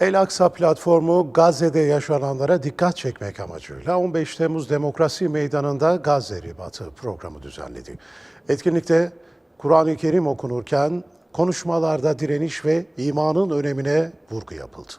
El Aksa platformu Gazze'de yaşananlara dikkat çekmek amacıyla 15 Temmuz Demokrasi Meydanı'nda Gazze Ribatı programı düzenledi. Etkinlikte Kur'an-ı Kerim okunurken konuşmalarda direniş ve imanın önemine vurgu yapıldı.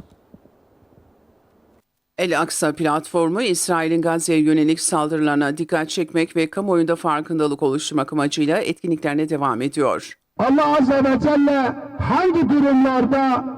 El Aksa platformu İsrail'in Gazze'ye yönelik saldırılarına dikkat çekmek ve kamuoyunda farkındalık oluşturmak amacıyla etkinliklerine devam ediyor. Allah Azze ve Celle hangi durumlarda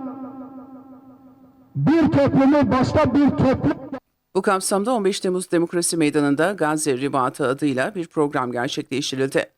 bir toplumu başka bir toplum bu kapsamda 15 Temmuz Demokrasi Meydanı'nda Gazze Ribatı adıyla bir program gerçekleştirildi.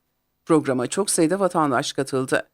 Programa çok sayıda vatandaş katıldı.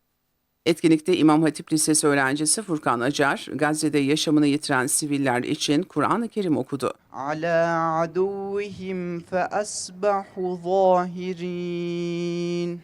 Etkinlikte İmam Hatip Lisesi öğrencisi Furkan Acar, Gazze'de yaşamını yitiren siviller için Kur'an-ı Kerim okudu. Ala aduvihim fe asbahu zahirin.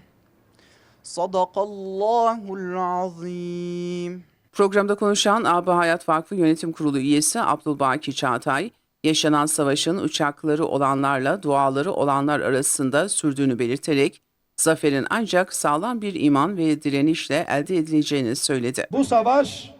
Sadakallahul azim. Programda konuşan AB Hayat Vakfı Yönetim Kurulu üyesi Abdülbaki Çağatay, yaşanan savaşın uçakları olanlarla duaları olanlar arasında sürdüğünü belirterek, zaferin ancak sağlam bir iman ve direnişle elde edileceğini söyledi. Bu savaş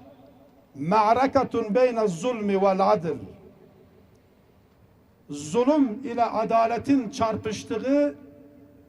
ma'rakatun beyne zulmi vel adl. Zulüm ile adaletin çarpıştığı,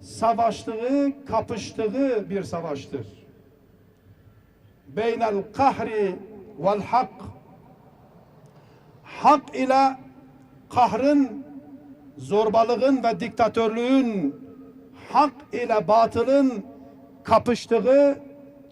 savaştığı, kapıştığı bir savaştır. Beynel kahri vel hak. Hak ile kahrın, zorbalığın ve diktatörlüğün, hak ile batılın kapıştığı,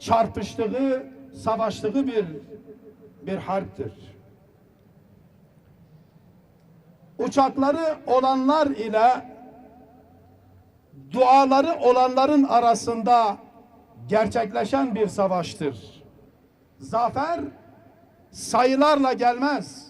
çarpıştığı, savaştığı bir bir harptir. Uçakları olanlar ile duaları olanların arasında gerçekleşen bir savaştır. Zafer sayılarla gelmez.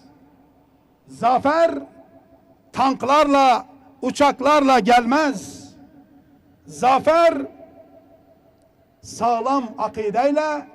Zafer tanklarla, uçaklarla gelmez. Zafer sağlam akideyle,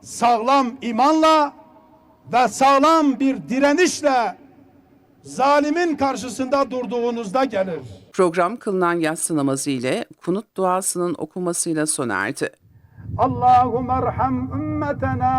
sağlam imanla ve sağlam bir direnişle zalimin karşısında durduğunuzda gelir. Program kılınan yatsı namazı ile kunut duasının okunmasıyla sona erdi. اللهم ارحم أمتنا.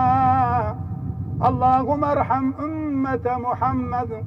اللهم ارحم أمة محمد.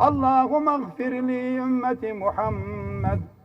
اللهم اغفر لي أمة محمد.